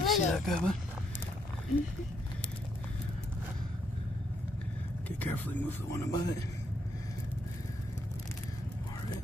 You see that guy, bud? Okay, carefully move the one above it. Alright.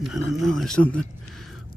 I don't know, there's something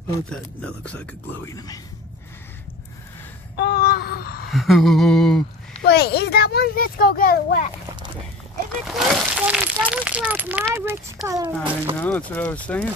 about that that looks like a glowy to me. Oh. Wait, is that one? Let's go get it wet. If it's this, then like my rich color. I know, that's what I was saying.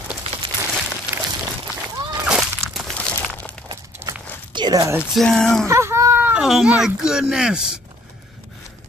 Get out of town! Oh yeah. Oh, my goodness!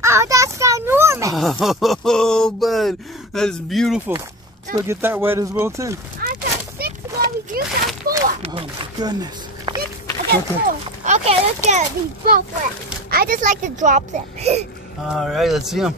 Oh, that's ginormous. Oh, bud, that is beautiful. Let's go get that wet as well too. I found six. You found four. Oh my goodness. Six. I got Okay. four. Okay, let's get these both wet. I just like to drop them. All right, let's see them.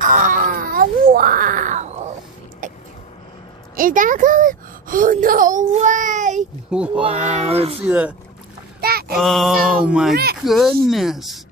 Oh, wow. Is that color? Oh, no way. Wow, let's see that. That is Oh so my rich. goodness.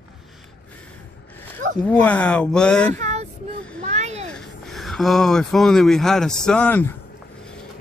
Wow, bud. Look how smooth mine is. Oh, if only we had a sun.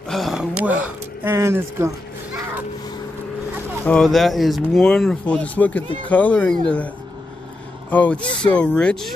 Oh, wow. And it's gone. Oh, oh that is wonderful. Just look at the coloring to that. Oh, it's so rich.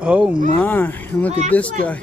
Smooth this is. Oh my. And look at this guy.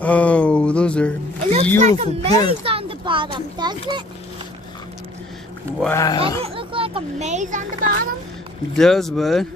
Oh, those are It looks beautiful like a pears. maze on the bottom, doesn't it? Wow. Doesn't it look like a maze on the bottom? It does, bud.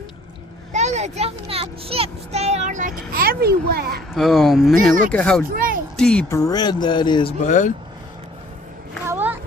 Those are just not chips. They are like everywhere. Oh man, They're look like at how straight. deep red that is, bud. You know what?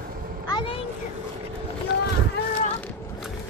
I think your uh,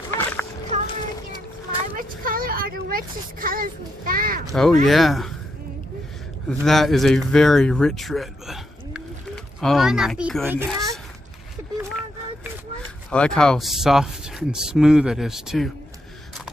rich color against my rich color are the richest colors we found. Oh yeah. That is a very rich red. Oh my not be big goodness. enough to be one of those big ones. I like how soft and smooth it is too.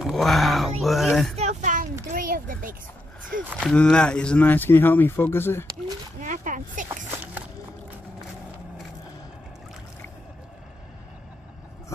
Wow, bud. Still found three of the big ones. That is nice. Can you help me focus it? Mm-hmm. And I found six.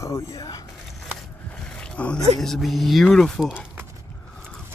Oh yeah. Oh, that is beautiful.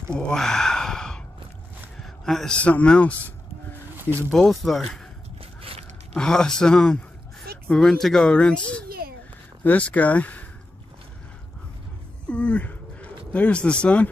Wow. That is something else. These both are awesome. We went to go rinse this guy. There's the sun.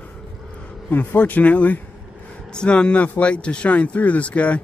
Unfortunately, it's not enough light to shine through this guy.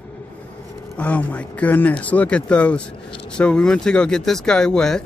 Oh my goodness, look at those. So we went to go get this guy wet.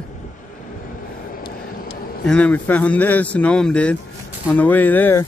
And then we found this, and Noam did, on the way there.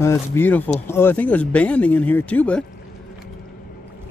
Oh, that's beautiful. Oh, I think there's banding in here too, but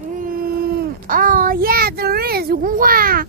Mm, oh yeah, there is. Wow,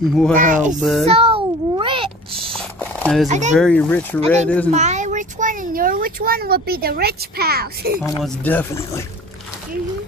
wow, that is bud. so rich. that is a I think- very rich I red, think isn't it? my rich one and your rich one would be the rich pals. Almost definitely. Mhm.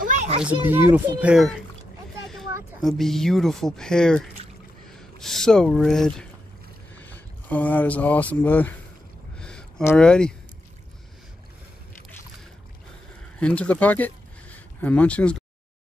Oh, wait, That is a beautiful pair. one inside the water. A beautiful pair. So red. Oh, that is awesome, bud. Alrighty. Into the pocket. And Munchkin's